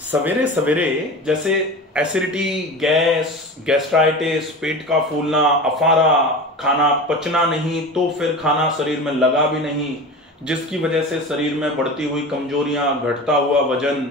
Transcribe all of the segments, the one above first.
सवेरे सवेरे जैसे एसिडिटी गैस गैस्ट्राइटिस पेट का फूलना अफारा खाना पचना नहीं तो फिर खाना शरीर में लगा भी नहीं जिसकी वजह से शरीर में बढ़ती हुई कमजोरियाँ घटता हुआ वज़न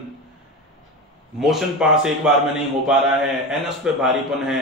मोशन पास एक बार में नहीं हो पा रहा है एनएस पे भारीपन है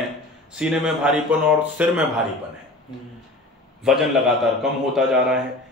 सीने में भारीपन और सिर में भारीपन है। वज़न लगातार कम होता जा रहा है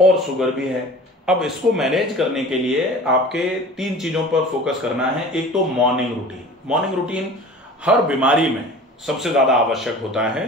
और शुगर भी है। अब इसको मैनेज करने के लिए आपके तीन चीज़ों पर फोकस करना है। एक तो मॉर्निंग रूटीन मॉर्निंग रूटीन हर बीमारी में सबसे ज़्यादा आवश्यक होता है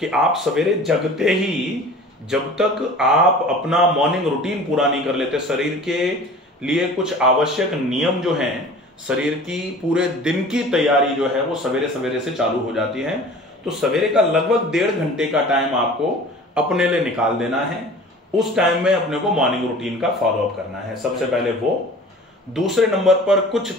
कि आप सवेरे जगते ही, जब तक आप अपना मॉर्निंग रूटीन पूरा नहीं कर लेते, शरीर के लिए कुछ आवश्यक नियम जो हैं, शरीर की पूरे दिन की तैयारी जो है, वो सवेरे सवेरे से चालू हो जाती है। तो सवेरे का लगभग डेढ़ घंटे का टाइम आपको अपने लिए निकाल देना है। उस टाइम में अपने को मॉर्निंग रूटीन का फॉलो अप करना है। सबसे पहले वो। दूसरे नंबर पर कुछ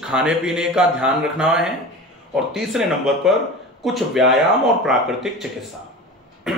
खाने पीने का ध्यान रखना है और तीसरे नंबर पर कुछ व्यायाम और प्राकृतिक चिकित्सा।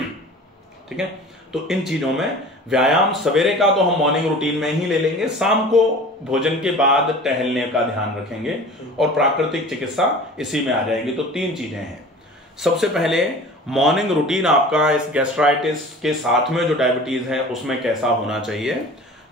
ठीक है? तो इन चीज़ों में व्यायाम सवेरे का तो हम मॉर्निंग रूटीन में ही ले लेंगे। शाम को भोजन के बाद टहलने का ध्यान रखेंगे और प्राकृतिक चिकित्सा इसी में आ जाएगी। तो तीन चीज़ें हैं। सबसे पहले मॉर्निंग रूटीन आपका इस गैस्ट्राइटिस के साथ में जो डायबिटीज़ है उसमें कैसा होना चाहिए?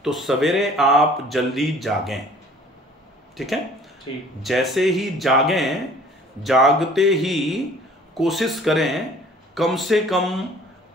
तो सवेरे आप जल्दी जागें। ठीक है? ठीक। जैसे ही जागें जागते ही कोशिश करें कम से कम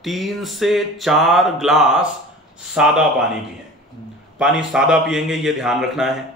तीन से चार ग्लास सादा पानी पिए। पानी सादा पिएँगे ये ध्यान रखना है।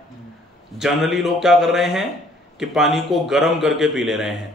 जनरली लोग क्या कर रहे हैं कि पानी को गर्म करके पी ले रहे हैं।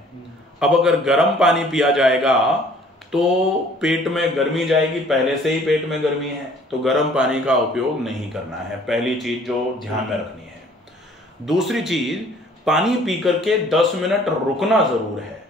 अब अगर गर्म पानी पिया जाएगा तो पेट में गर्मी जाएगी पहले से ही पेट में गर्मी है तो गर्म पानी का उपयोग नहीं करना है। पहली चीज़ जो ध्यान में रखनी है। दूसरी चीज़ पानी पी करके 10 मिनट रुकना ज़रूर है।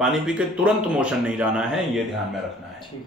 पानी पी के तुरंत मोशन नहीं जाना है ये ध्यान में रखना है। है।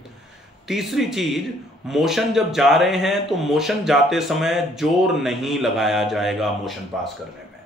तीसरी चीज़ मोशन जब जा रहे हैं तो मोशन जाते समय ज़ोर नहीं लगाया जाएगा मोशन पास करने में।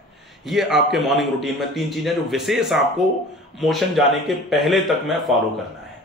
ये आपके मॉर्निंग रूटीन में तीन चीज़ें जो विशेष आपको मोशन जाने के पहले तक में फॉलो करना है।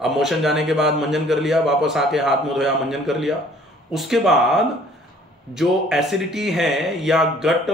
अब मोशन जाने के बाद मंजन कर लिया वापस आके हाथ मुँह धोया मंजन कर लिया। उसके बाद जो एसिडिटी है या गट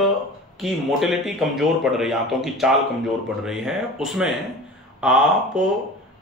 की मोटिलिटी कमज़ोर पड़ रही है आंतों की चाल कमज़ोर पड़ रही है उसमें आप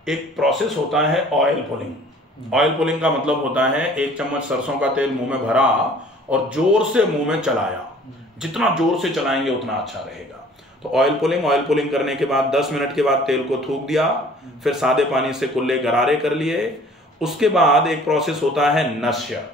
एक प्रोसेस होता है ऑयल पुलिंग ऑयल पुलिंग का मतलब होता है एक चम्मच सरसों का तेल मुँह में भरा और ज़ोर से मुँह में चलाया। जितना ज़ोर से चलाएँगे उतना अच्छा रहेगा। तो ऑयल पुलिंग ऑयल पुलिंग करने के बाद 10 मिनट के बाद तेल को थूक दिया फिर सादे पानी से कुल्ले गरारे कर लिए। उसके बाद एक प्रोसेस होता है नश्य।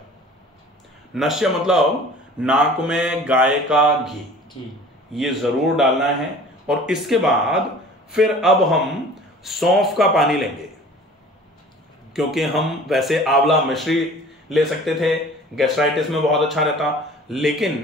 नश्य मतलब नाक में गाय का घी। ये ज़रूर डालना है। और इसके बाद फिर अब हम सौंफ का पानी लेंगे। क्योंकि हम वैसे आंवला मिश्री ले सकते थे गैस्ट्राइटिस में बहुत अच्छा रहता लेकिन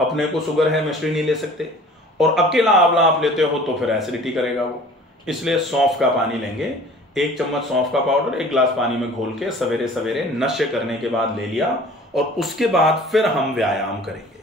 अपने को शुगर है मिश्री नहीं ले सकते। और अकेला आंवला आप लेते हो तो फिर एसिडिटी करेगा वो। इसलिए सौंफ का पानी लेंगे। एक चम्मच सौंफ का पाउडर एक गिलास पानी में घोल के सवेरे सवेरे नश्य करने के बाद ले लिया और उसके बाद फिर हम व्यायाम करेंगे।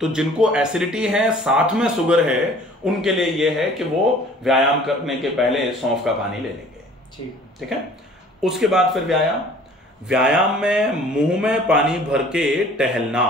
तो जिनको एसिडिटी है साथ में शुगर है उनके लिए यह है कि वो व्यायाम करने के पहले सौंफ का पानी ले लेंगे। ठीक ठीक है? उसके बाद फिर व्यायाम। व्यायाम में मुँह में पानी भर के टहलना।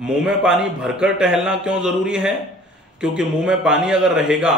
मुँह में पानी भरकर टहलना क्यों ज़रूरी है? क्योंकि मुँह में पानी अगर रहेगा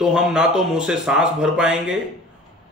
तो हम ना तो मुँह से सांस भर पाएँगे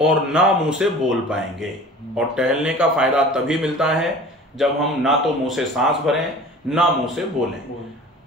और ना मुँह से बोल पाएँगे। और टहलने का फ़ायदा तभी मिलता है जब हम ना तो मुँह से सांस भरें, ना मुँह से बोलें।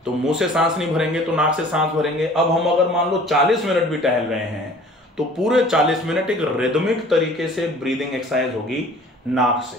तो मुँह से सांस नहीं भरेंगे तो नाक से सांस भरेंगे। अब हम अगर मान लो 40 मिनट भी टहल रहे हैं तो पूरे 40 मिनट एक रिदमिक तरीके से ब्रीदिंग एक्सरसाइज होगी नाक से।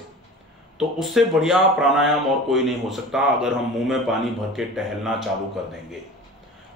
तो उससे बढ़िया प्राणायाम और कोई नहीं हो सकता अगर हम मुँह में पानी भर के टहलना चालू कर देंगे।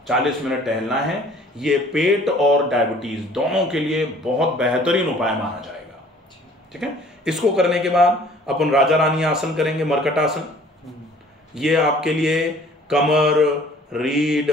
40 मिनट टहलना है, ये पेट और डायबिटीज़ दोनों के लिए बहुत बेहतरीन उपाय माना जाएगा। ठीक है? इसको करने के बाद अपन राजा रानी आसन करेंगे, मरकट आसन। ये आपके लिए कमर, रीढ़,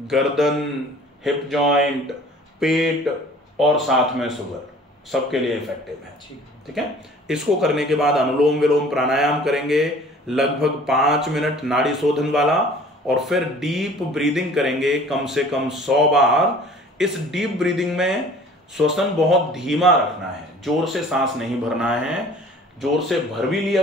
गर्दन हिप जॉइंट पेट और साथ में शुगर सबके लिए इफ़ेक्टिव है। ठीक है। इसको करने के बाद अनुलोम विलोम प्राणायाम करेंगे लगभग पाँच मिनट नाड़ी शोधन वाला और फिर डीप ब्रीदिंग करेंगे कम से कम सौ बार। इस डीप ब्रीदिंग में श्वसन बहुत धीमा रखना है। ज़ोर से सांस नहीं भरना है। ज़ोर से भर भी लिया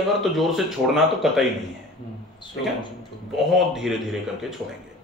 अगर तो ज़ोर से छोड़ना तो कतई नहीं है। ठीक है? बहुत धीरे धीरे करके छोड़ेंगे।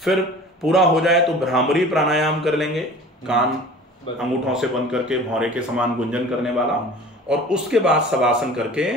फिर पूरा हो जाए तो भ्रामरी प्राणायाम कर लेंगे। कान अंगूठों से बंद करके भौरे के समान गुंजन करने वाला और उसके बाद सवासन करके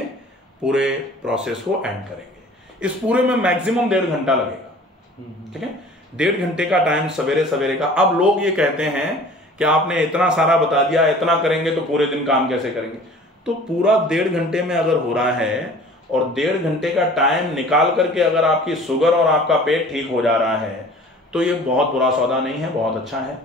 पूरे प्रोसेस को एंड करेंगे। इस पूरे में मैक्सिमम डेढ़ घंटा लगेगा। हम्म। ठीक है? डेढ़ घंटे का टाइम सवेरे सवेरे का। अब लोग ये कहते हैं कि आपने इतना सारा बता दिया इतना करेंगे तो पूरे दिन काम कैसे करेंगे? तो पूरा डेढ़ घंटे में अगर हो रहा है और डेढ़ घंटे का टाइम निकाल करके अगर आपकी शुगर और आपका पेट ठीक हो जा रहा है तो ये बहुत बुरा सौदा नहीं है बहुत अच्छा है।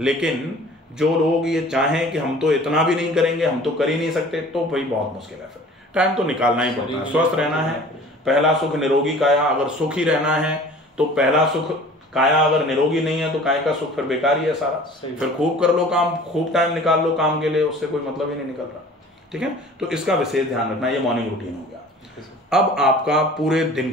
लेकिन जो लोग ये चाहें कि हम तो इतना भी नहीं करेंगे हम तो कर ही नहीं सकते तो भाई बहुत मुश्किल है फिर। टाइम तो निकालना ही पड़ता है। स्वस्थ रहना है पहला सुख निरोगी काया अगर सुख ही रहना है तो पहला सुख काया अगर निरोगी नहीं है तो काय का सुख फिर बेकार ही है सारा। फिर खूब कर लो काम खूब टाइम निकाल लो काम के लिए उससे कोई मतलब ही नहीं निकल रहा। ठीक है? तो इसका विशेष ध्यान रखना ये मॉर्निंग रूटीन हो गया। अब आपका पूरे दिन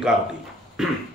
का रूटीन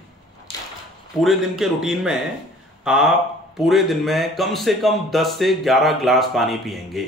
पूरे दिन के रूटीन में आप पूरे दिन में कम से कम 10 से 11 गिलास पानी पिएँगे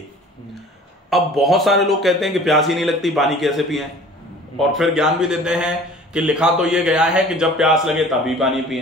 अब बहुत सारे लोग कहते हैं कि प्यास ही नहीं लगती, पानी कैसे पिए? और फिर ज्ञान भी देते हैं कि लिखा तो ये गया है कि जब प्यास लगे तभी पानी पिए।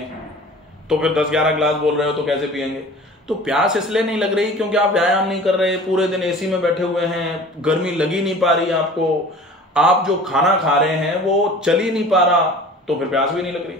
तो फिर 10-11 गिलास बोल रहे हो तो कैसे पियेंगे? तो प्यास इसलिए नहीं लग रही क्योंकि आप व्यायाम नहीं कर रहे, पूरे दिन एसी में बैठे हुए हैं, गर्मी लगी नहीं पा रही आपको। आप जो खाना खा रहे हैं, वो चल ही नहीं पा रहा तो फिर प्यास भी नहीं लग रही।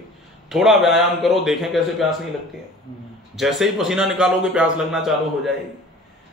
थोड़ा व्यायाम करो, देखें कैसे प्यास नहीं लगती है। जैसे ही पसीना निकालोगे, प्यास लगना चालू हो जाएगी।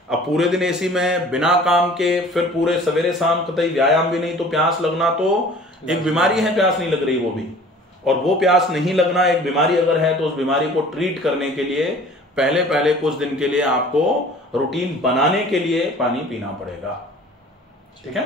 अब पूरे दिन एसी में, बिना काम के, फिर पूरे सवेरे शाम कतई व्यायाम भी नहीं तो प्यास लगना तो एक बीमारी है, प्यास नहीं लग रही वो भी। और वो प्यास नहीं लगना एक बीमारी अगर है तो उस बीमारी को ट्रीट करने के लिए पहले पहले कुछ दिन के लिए आपको रूटीन बनाने के लिए पानी पीना पड़ेगा। ठीक है?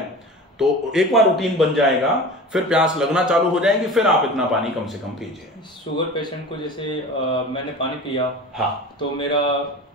तो एक बार रूटीन बन जाएगा फिर प्यास लगना चालू हो जाएगी फिर आप इतना पानी कम से कम पीजिए। शुगर पेशेंट को जैसे आ, मैंने पानी पिया हाँ। तो मेरा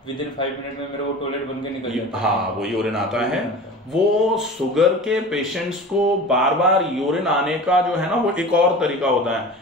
विद इन फाइव मिनट में मेरा वो टॉयलेट बन के निकल जाता हाँ। वो यूरिन आता है। वो शुगर के पेशेंट्स को बार बार यूरिन आने का जो है ना वो एक और तरीका होता है।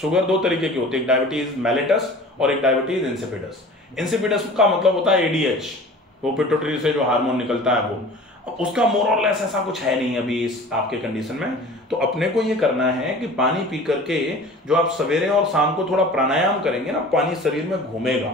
शुगर दो तरीके की होती है एक डायबिटीज़ मेलेटस और एक डायबिटीज़ इंसिपिडस इंसिपिडस का मतलब होता है एडीएच वो पिटोटरी से जो हार्मोन निकलता है वो। उसका मोर और लेस ऐसा कुछ है नहीं अभी इस आपके कंडीशन में। तो अपने को ये करना है कि पानी पी करके जो आप सवेरे और शाम को थोड़ा प्राणायाम करेंगे ना, पानी शरीर में घूमेगा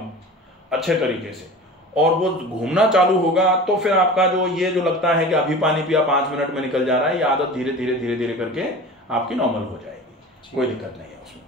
अच्छे तरीके से। और वो घूमना चालू होगा तो फिर आपका जो ये जो लगता है कि अभी पानी पिया, पाँच मिनट में निकल जा रहा है, ये आदत धीरे धीरे धीरे धीरे करके आपकी नॉर्मल हो जाएगी। कोई दिक्कत नहीं है उसमें।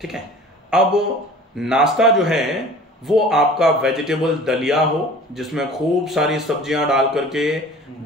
ठीक है? अब नाश्ता जो है वो आपका वेजिटेबल दलिया हो, जिसमें खूब सारी सब्ज़ियाँ डाल करके,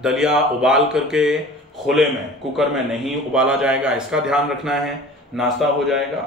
दलिया उबाल करके खुले में, कुकर में नहीं उबाला जाएगा। इसका ध्यान रखना है, नाश्ता हो जाएगा।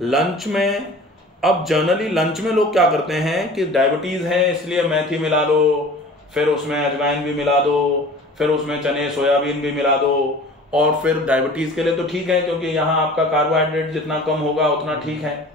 लंच में, अब जनरली लंच में लोग क्या करते हैं कि डायबिटीज़ है, इसलिए मेथी मिला लो, फिर उसमें अजवाइन भी मिला दो, फिर उसमें चने, सोयाबीन भी मिला दो, और फिर डायबिटीज़ के लिए तो ठीक है, क्योंकि यहाँ आपका कार्बोहाइड्रेट जितना कम होगा, उतना ठीक है।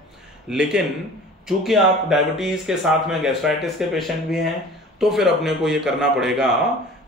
लेकिन चूँकि आप डायबिटीज़ के साथ में गैस्ट्राइटिस के पेशेंट भी हैं तो फिर अपने को ये करना पड़ेगा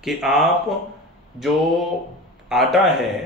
कि आप जो आटा है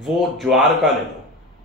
वो ज्वार का ले लो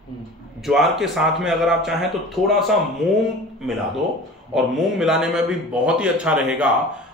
हम्म। ज्वार के साथ में अगर आप चाहें तो थोड़ा सा मूंग मिला दो और मूंग मिलाने में भी बहुत ही अच्छा रहेगा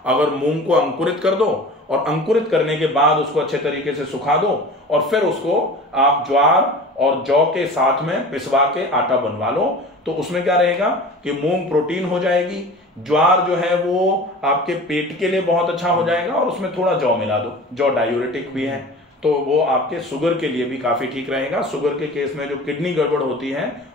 अगर मूंग को अंकुरित कर दो और अंकुरित करने के बाद उसको अच्छे तरीके से सुखा दो और फिर उसको आप ज्वार और जौ के साथ में पिसवा के आटा बनवा लो तो उसमें क्या रहेगा कि मूंग प्रोटीन हो जाएगी, ज्वार जो है वो आपके पेट के लिए बहुत अच्छा हो जाएगा और उसमें थोड़ा जौ मिला दो। जौ डायूरेटिक भी है तो वो आपके शुगर के लिए भी काफ़ी ठीक रहेगा। शुगर के केस में जो किडनी गड़बड़ होती है,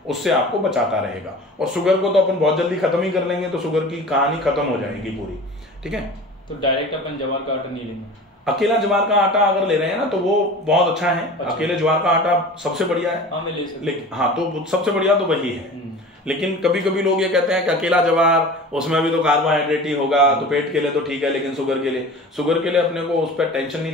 उससे आपको बचाता रहेगा। और शुगर को तो अपन बहुत जल्दी खत्म ही कर लेंगे तो शुगर की कहानी खत्म हो जाएगी पूरी। ठीक है? तो डायरेक्ट अपन जवार का आटा नहीं लेंगे। अकेला ज्वार का आटा अगर ले रहे हैं ना तो वो बहुत अच्छा है। अच्छा। अकेले ज्वार का आटा सबसे बढ़िया है। हाँ ले लेकिन हाँ। तो सबसे बढ़िया तो वही है। हम्म। लेकिन कभी कभी लोग ये कहते हैं कि अकेला जवार उसमें भी तो कार्बोहाइड्रेट ही होगा तो पेट के लिए तो ठीक है लेकिन शुगर के लिए। शुगर के लिए अपने को उस पर टेंशन नहीं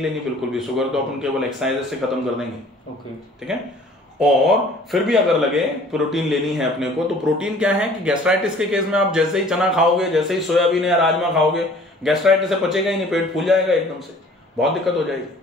लेनी बिल्कुल भी। शुगर तो अपन केवल एक्सरसाइज से खत्म कर देंगे। ओके ठीक है? और फिर भी अगर लगे प्रोटीन लेनी है अपने को तो प्रोटीन क्या है कि गैस्ट्राइटिस के केस में आप जैसे ही चना खाओगे जैसे ही सोयाबीन या राजमा खाओगे गैस्ट्राइटिस से पचेगा ही नहीं पेट फूल जाएगा एकदम से। बहुत दिक्कत हो जाएगी।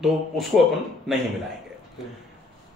तो उसको अपन नहीं मिलाएँगे।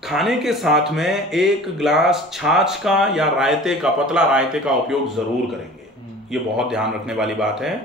खाने के साथ में एक ग्लास छाछ का या रायते का पतला रायते का उपयोग ज़रूर करेंगे। ये बहुत ध्यान रखने वाली बात है।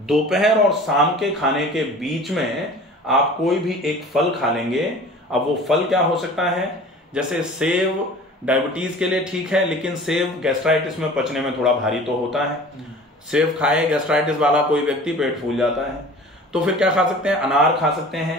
दोपहर और शाम के खाने के बीच में आप कोई भी एक फल खा लेंगे। अब वो फल क्या हो सकता है? जैसे सेब डायबिटीज़ के लिए ठीक है लेकिन सेब गैस्ट्राइटिस में पचने में थोड़ा भारी तो होता है। सेब खाए गैस्ट्राइटिस वाला कोई व्यक्ति पेट फूल जाता है। तो फिर क्या खा सकते हैं? अनार खा सकते हैं।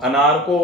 अनार को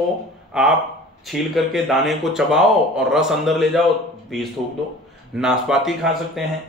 आप छील करके दाने को चबाओ और रस अंदर ले जाओ पीस थूक दो। नाशपाती खा सकते हैं।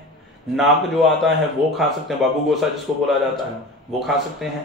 नाक जो आता है, वो खा सकते हैं। बाबू गोसा जिसको बोला जाता है, वो खा सकते हैं।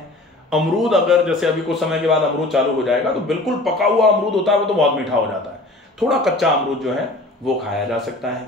अमरूद अगर, जैसे अभी कुछ समय के बाद अमरूद चालू हो जाएगा तो बिल्कुल पका हुआ अमरूद होता है, वो तो बहुत मीठा हो जाता है। थोड़ा कच्चा अमरूद जो है, वो खाया जा सकता है।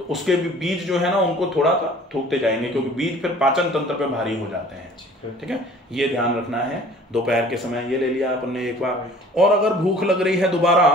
तो उसके भी बीज जो है ना उनको थोड़ा सा थूकते जाएँगे क्योंकि बीज फिर पाचन तंत्र पे भारी हो जाते हैं। ठीक है। ये ध्यान रखना है। दोपहर के समय ये ले लिया अपन ने एक बार। और अगर भूख लग रही है दोबारा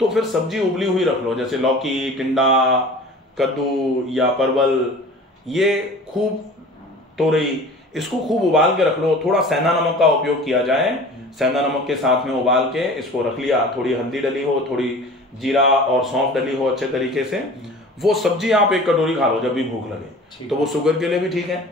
तो फिर सब्ज़ी उबली हुई रख लो जैसे लौकी टिंडा कद्दू या परवल। ये खूब तोरई इसको खूब उबाल के रख लो। थोड़ा सेंधा नमक का उपयोग किया जाए। सेंधा नमक के साथ में उबाल के इसको रख लिया। थोड़ी हल्दी डली हो थोड़ी जीरा और सौंफ डली हो अच्छे तरीके से। वो सब्ज़ी आप एक कटोरी खा लो जब भी भूख लगे। तो वो शुगर के लिए भी ठीक है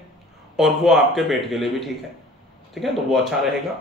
और वो आपके पेट के लिए भी ठीक है। ठीक है? तो वो अच्छा रहेगा।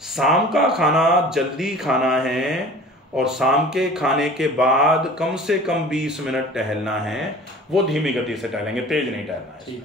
शाम का खाना जल्दी खाना है और शाम के खाने के बाद कम से कम 20 मिनट टहलना है। वो धीमी गति से टहलेंगे तेज नहीं टहलना है।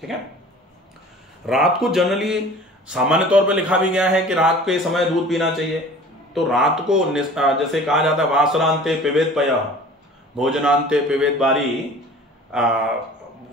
ठीक है। रात को जनरली सामान्य तौर पर लिखा भी गया है कि रात के समय दूध पीना चाहिए। तो रात को जैसे कहा जाता है वासरांते पिवेद पया भोजनांते पिवेद बारी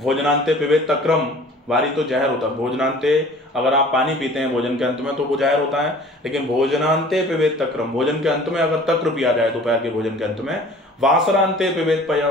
भोजनांते पिवेद तक्रम वारी तो जहर होता है। भोजनांते अगर आप पानी पीते हैं भोजन के अंत में तो वो जहर होता है। लेकिन भोजनांते पिवेद तक्रम भोजन के अंत में अगर तक्र पिया जाए दोपहर के भोजन के अंत में वासरांते पिवेद पया।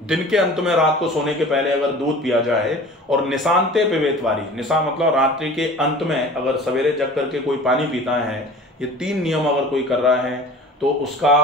दिन के अंत में, रात को सोने के पहले अगर दूध पिया जाए, और निशानते पिवेत वारी, निशा मतलब रात्रि के अंत में अगर सवेरे जग करके कोई पानी पीता है, ये तीन नियम अगर कोई कर रहा है तो उसका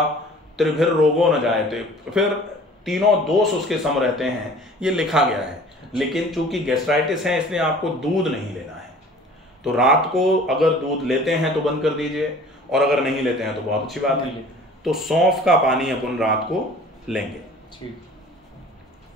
त्रिभिर रोगो न जाए थे फिर तीनों दोष उसके सम रहते हैं ये लिखा गया है। लेकिन चूँकि गैस्ट्राइटिस है इसलिए आपको दूध नहीं लेना है। तो रात को अगर दूध लेते हैं तो बंद कर दीजिए और अगर नहीं लेते हैं तो बहुत अच्छी बात है। तो सौंफ का पानी अपन रात को लेंगे।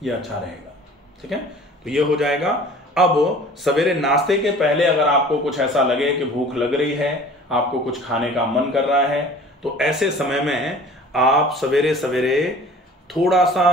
ये अच्छा रहेगा ठीक है? तो ये हो जाएगा। अब सवेरे नाश्ते के पहले अगर आपको कुछ ऐसा लगे कि भूख लग रही है आपको कुछ खाने का मन कर रहा है तो ऐसे समय में आप सवेरे सवेरे थोड़ा सा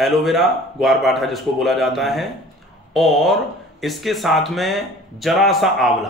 एलोवेरा ग्वारपाठा जिसको बोला जाता है, और इसके साथ में जरा सा आंवला।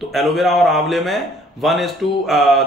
तो एलोवेरा और आंवले में one is to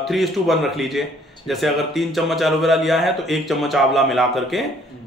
three is to one रख लीजिए। जैसे अगर तीन चम्मच एलोवेरा लिया है तो एक चम्मच आंवला मिला करके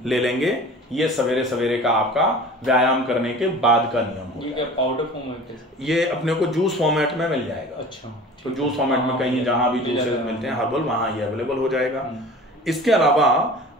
ले लेंगे। ये सवेरे सवेरे का आपका व्यायाम करने के बाद का नियम होगा पाउडर फॉर्मेट ये अपने को जूस फॉर्मेट में मिल जाएगा। अच्छा। तो जूस फॉर्मेट में हाँ, कहीं जहाँ भी जूसेस मिलते हैं हर्बल वहाँ ये अवेलेबल हो जाएगा। हम्म। इसके अलावा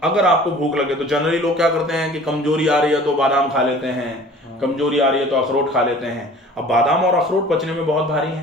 अगर आपको भूख लगे तो जनरली लोग क्या करते हैं कि कमज़ोरी आ रही है तो बादाम खा लेते हैं हाँ। कमज़ोरी आ रही है तो अखरोट खा लेते हैं। अब बादाम और अखरोट पचने में बहुत भारी है।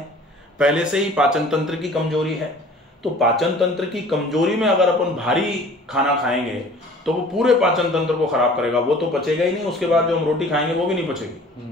पहले से ही पाचन तंत्र की कमज़ोरी है। तो पाचन तंत्र की कमज़ोरी में अगर अपन भारी खाना खाएँगे तो वो पूरे पाचन तंत्र को खराब करेगा। वो तो पचेगा ही नहीं उसके बाद जो हम रोटी खाएँगे वो भी नहीं पचेगी।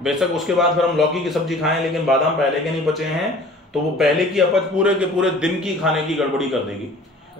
बेशक उसके बाद फिर हम लौकी की सब्ज़ी खाएँ लेकिन बादाम पहले के नहीं बचे हैं तो वो पहले की अपच पूरे के पूरे दिन की खाने की गड़बड़ी कर देगी।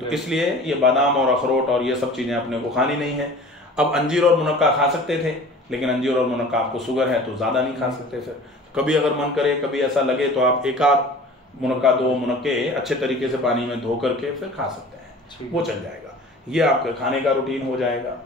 तो इसलिए ये बादाम और अखरोट और ये सब चीज़ें अपने को खानी नहीं है। अब अंजीर और मुनक्का खा सकते थे लेकिन अंजीर और मुनक्का आपको शुगर है तो ज़्यादा नहीं खा सकते फिर। कभी अगर मन करे कभी ऐसा लगे तो आप एक आध मुनक्का दो मुनक्के अच्छे तरीके से पानी में धो करके फिर खा सकते हैं। वो चल जाएगा। ये आपका खाने का रूटीन हो जाएगा।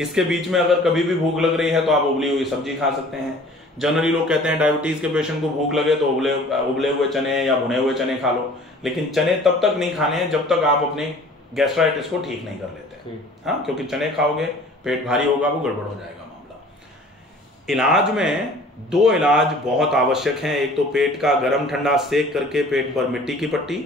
इसके बीच में अगर कभी भी भूख लग रही है तो आप उबली हुई सब्ज़ी खा सकते हैं। जनरली लोग कहते हैं डायबिटीज़ के पेशेंट को भूख लगे तो उबले उबले हुए चने या भुने हुए चने खा लो। लेकिन चने तब तक नहीं खाने हैं जब तक आप अपने गैस्ट्राइटिस को ठीक नहीं कर लेते हाँ। क्योंकि चने खाओगे पेट भारी होगा वो गड़बड़ हो जाएगा मामला। इलाज में दो इलाज बहुत आवश्यक हैं। एक तो पेट का गर्म ठंडा सेक करके पेट पर मिट्टी की पट्टी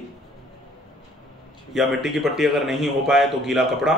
या मिट्टी की पट्टी अगर नहीं हो पाए तो गीला कपड़ा।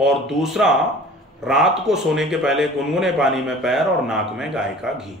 और दूसरा रात को सोने के पहले गुनगुने पानी में पैर और नाक में गाय का घी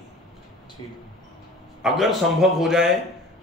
अगर संभव हो जाए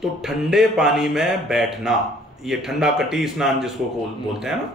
तो ठंडे पानी में बैठना ये ठंडा कटी स्नान जिसको हम्म। बोलते हैं ना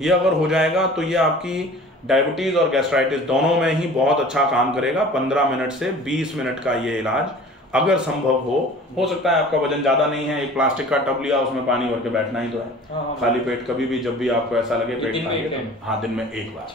ये अगर हो जाएगा तो ये आपकी डायबिटीज़ और गैस्ट्राइटिस दोनों में ही बहुत अच्छा काम करेगा पंद्रह मिनट से बीस मिनट का ये इलाज अगर संभव हो हो सकता है आपका वज़न ज़्यादा नहीं है एक प्लास्टिक का टब लिया उसमें पानी भर के बैठना ही तो है। हाँ, हाँ, खाली पेट कभी भी जब भी आपको ऐसा लगे पेट खाएँगे तो हाँ। दिन में एक बार।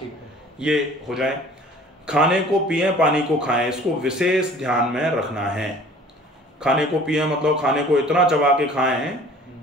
ये हो जाए। खाने को पिए पानी को खाएँ इसको विशेष ध्यान में रखना है। खाने को पिए मतलब खाने को इतना चबा के खाएँ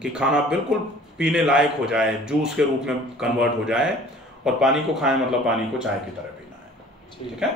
कि खाना बिल्कुल पीने लायक हो जाए जूस के रूप में कन्वर्ट हो जाए और पानी को खाएँ मतलब पानी को चाय की तरह पीना है। ठीक है?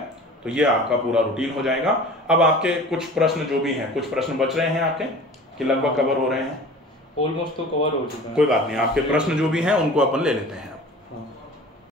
तो ये आपका पूरा रूटीन हो जाएगा। अब आपके कुछ प्रश्न जो भी हैं कुछ प्रश्न बच रहे हैं आपके? कि लगभग कवर हो रहे हैं? ऑलमोस्ट तो कवर हो चुका है। कोई बात नहीं आपके प्रश्न जो भी हैं उनको अपन ले लेते हैं।